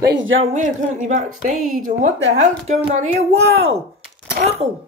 Ladies and gentlemen, we are currently backstage, and what the hell's going on here? Whoa! Oh!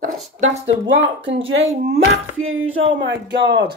That's that's The Rock and Jay Matthews. Oh my god!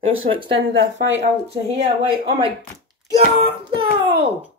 They also extended their fight out to here. Wait, oh my god, no!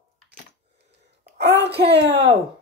RKO!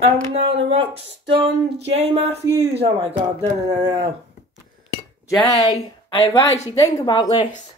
And now The Rock stunned Jay Matthews. Oh my god, no, no, no, no. Jay, I advise you think about this.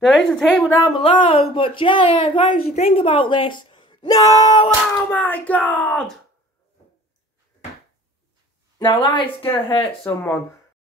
There is a table down below, but Jay, I advise you think about this. No! Oh my god! Now that is gonna hurt someone.